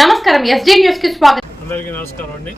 నమస్కారం ఎస్జీ న్యూస్కి స్వాగతం. అందరికీ నమస్కారం అండి.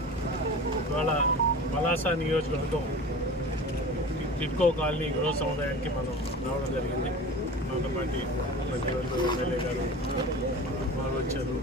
ఇవాళ పలాస నియోజకవర్గం టిట్కో కాలనీ గృహ సముదాయానికి మనం రావడం జరిగింది. మాతో మంత్రివర్గ ఎమ్మెల్యే గారు వారు వచ్చారు.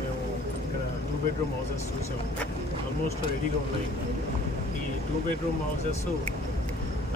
మేము ఇక్కడ టూ బెడ్రూమ్ హౌసెస్ చూసాము. ఆల్మోస్ట్ రెడీగా ఉన్నాయి. ఈ టూ బెడ్రూమ్ హౌసెస్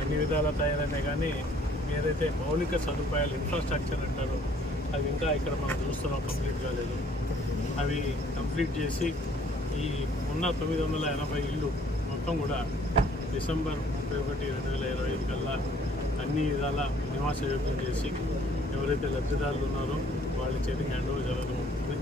అన్ని విధాల తయారైనాయి కానీ ఏదైతే మౌలిక సదుపాయాలు ఇన్ఫ్రాస్ట్రక్చర్ అంటారో అవి ఇంకా ఇక్కడ మనం చూస్తున్నాం కంప్లీట్ కాలేదు అవి కంప్లీట్ చేసి ఈ ఉన్న తొమ్మిది వందల ఎనభై ఇళ్ళు మొత్తం కూడా డిసెంబర్ ముప్పై ఒకటి రెండు వేల ఇరవై ఐదు కల్లా అన్ని విధాల నివాస యోగ్యం చేసి ఎవరైతే లబ్ధిదారులు ఉన్నారో వాళ్ళ చేతికి హ్యాండ్ ఓవర్ జరగడం ఉంటుంది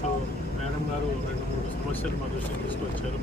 సో మేడం గారు రెండు మూడు సమస్యలు మా దృష్టికి తీసుకొచ్చారు.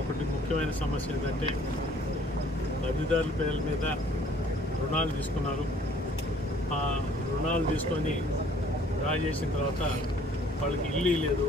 ఒకటి ముఖ్యమైన సమస్య ఏంటంటే లబ్ధిదారుల పేర్ల మీద రుణాలు తీసుకున్నారు. ఆ రుణాలు తీసుకొని డ్రా చేసిన తర్వాత వాళ్ళకి ఇల్లు లేదు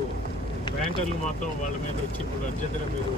బ్యాంకర్లు మాత్రం వాళ్ళ మీద వచ్చి ఇప్పుడు అర్జెంటుగా మీరు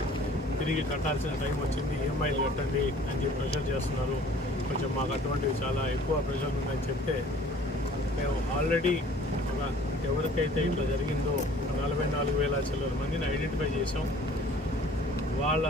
తిరిగి కట్టాల్సిన టైం వచ్చింది ఈఎంఐలు కట్టండి అని చెప్పి ప్రెషర్ చేస్తున్నారు. కొంచెం మాకు అటువంటివి చాలా ఎక్కువ ప్రెషర్ ఉందని చెప్తే మేము ఆల్రెడీ ఒక ఎవరికైతే ఇట్లా జరిగిందో నలభై నాలుగు వేల చిల్లర మందిని ఐడెంటిఫై చేసాం వాళ్ళ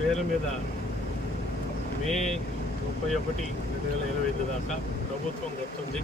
పేరు మీద మే ముప్పై ఒకటి రెండు వేల ఇరవై ఐదు దాకా ప్రభుత్వం గుర్తుంది.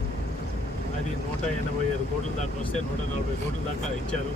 అది నూట ఎనభై ఐదు కోట్ల దాకా వస్తే నూట నలభై కోట్ల దాకా ఇచ్చారు.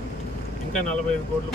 ఇంకా నలభై ఐదు కోట్లు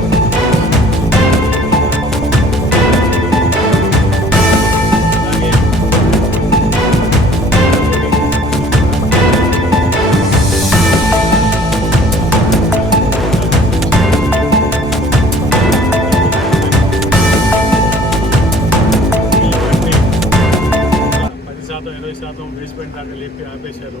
శాతం ఇరవై శాతం బేస్మెంట్ దాకా లేపి ఆపేశారు.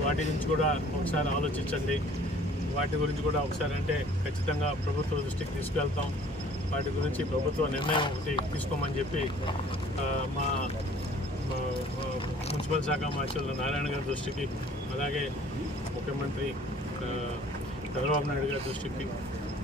వాటి గురించి కూడా ఒకసారి ఆలోచించండి. వాటి గురించి కూడా ఒకసారి అంటే ఖచ్చితంగా ప్రభుత్వ దృష్టికి తీసుకెళ్తాం. వాటి గురించి ప్రభుత్వ నిర్ణయం ఒకటి తీసుకోమని చెప్పి మా మున్సిపల్ శాఖ మార్షల్ నారాయణ గారి దృష్టికి అలాగే ముఖ్యమంత్రి చంద్రబాబు నాయుడు గారి దృష్టికి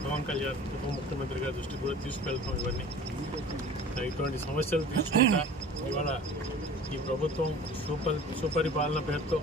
పవన్ కళ్యాణ్ ఉప ముఖ్యమంత్రి గారి దృష్టికి కూడా తీసుకెళ్తాం ఇవన్నీ. ఇటువంటి సమస్యలు తీసుకుంటా ఇవాళ ఈ ప్రభుత్వం సుపరి సుపరిపాలన పేరుతో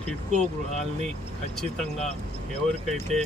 టిడ్కో గృహాలని ఖచ్చితంగా ఎవరికైతే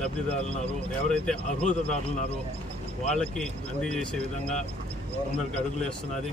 లబ్ధిదారులు ఉన్నారో ఎవరైతే అర్హతదారులున్నారో వాళ్ళకి అందజేసే విధంగా ముందరికి అడుగులు వేస్తున్నది.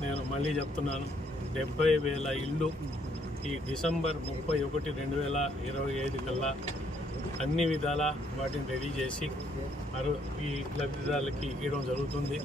నేను మళ్ళీ చెప్తున్నాను డెబ్బై వేల ఇళ్ళు ఈ డిసెంబర్ ముప్పై ఒకటి రెండు వేల ఇరవై ఐదు కల్లా అన్ని విధాల వాటిని రెడీ చేసి మరో ఈ లబ్ధిదారులకి ఇవ్వడం జరుగుతుంది.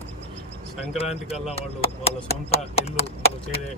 సంక్రాంతి కల్లా వాళ్ళు వాళ్ళ సొంత ఇల్లు చేరే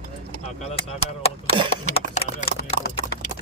ఆ కళ సాకారం అవుతుంది. మీకు సాకారం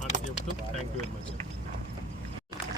మాట చెప్తూ thank you very much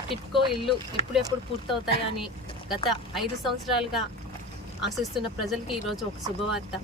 TIDCO ఇల్లు ఎప్పుడెప్పుడు పూర్తవుతాయని గత ఐదు సంవత్సరాలుగా ఆశిస్తున్న ప్రజలకి ఈరోజు ఒక శుభవార్త.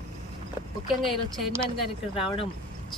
ముఖ్యంగా ఈరోజు చైర్మన్ గారు ఇక్కడ రావడం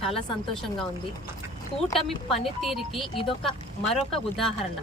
చాలా సంతోషంగా ఉంది. కూటమి పనితీరుకి ఇదొక మరొక ఉదాహరణ.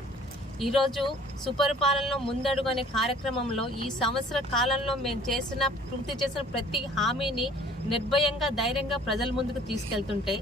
ఈరోజు సుపరిపాలనలో ముందడుగు అనే కార్యక్రమంలో ఈ సంవత్సర కాలంలో మేము చేసిన పూర్తి చేసిన ప్రతి హామీని నిర్భయంగా ధైర్యంగా ప్రజల ముందుకు తీసుకెళ్తుంటే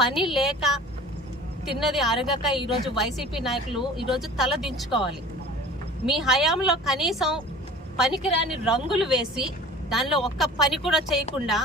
పని లేక తిన్నది అరగక ఈరోజు వైసీపీ నాయకులు ఈరోజు తల దించుకోవాలి. మీ హయాంలో కనీసం పనికిరాని రంగులు వేసి దానిలో ఒక్క పని కూడా చేయకుండా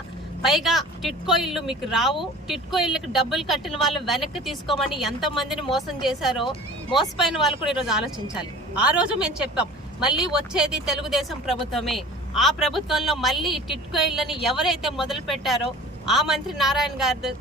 పైగా టిట్కో ఇల్లు మీకు రావు. టిట్కో ఇల్లుకి డబ్బులు కట్టిన వాళ్ళు వెనక్కి తీసుకోమని ఎంతమందిని మోసం చేశారో మోసపోయిన వాళ్ళు కూడా ఈరోజు ఆలోచించాలి. ఆ రోజు మేము చెప్పాం మళ్ళీ వచ్చేది తెలుగుదేశం ప్రభుత్వమే. ఆ ప్రభుత్వంలో మళ్ళీ టిట్కో ఇళ్ళని ఎవరైతే మొదలు పెట్టారో ఆ మంత్రి నారాయణ గారు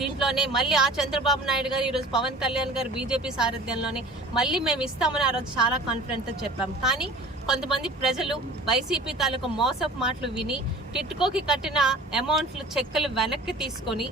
దీంట్లోనే మళ్ళీ ఆ చంద్రబాబు నాయుడు గారు ఈరోజు పవన్ కళ్యాణ్ గారు బీజేపీ సారథ్యంలోనే మళ్ళీ మేము ఇస్తామని ఆ రోజు చాలా కాన్ఫిడెంట్తో చెప్పాం. కానీ కొంతమంది ప్రజలు వైసీపీ తాలూకు మోసపు మాటలు విని టిట్కోకి కట్టిన అమౌంట్లు చెక్కులు వెనక్కి తీసుకొని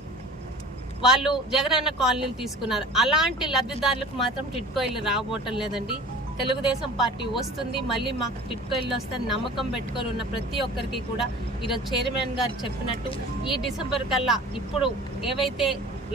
వాళ్ళు జగనన్న కాలనీలు తీసుకున్నారు. అలాంటి లబ్ధిదారులకు మాత్రం టిట్కో ఇల్లు రాబోవటం లేదండి. తెలుగుదేశం పార్టీ వస్తుంది మళ్ళీ మాకు టిట్కో ఇల్లు నమ్మకం పెట్టుకొని ఉన్న ప్రతి ఒక్కరికి కూడా ఈరోజు చైర్మన్ గారు చెప్పినట్టు ఈ డిసెంబర్ కల్లా ఇప్పుడు ఏవైతే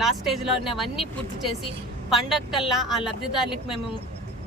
లాస్ట్ స్టేజ్లో ఉన్నవన్నీ పూర్తి చేసి పండగ కల్లా ఆ లబ్ధిదారులకు మేము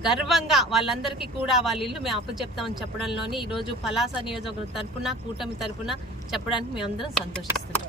గర్వంగా వాళ్ళందరికీ కూడా వాళ్ళ ఇల్లు మేము అప్పచెప్తామని చెప్పడంలోని ఈరోజు పలాస నియోజకవర్గం తరఫున కూటమి తరఫున చెప్పడానికి మేమందరం సంతోషిస్తున్నాం.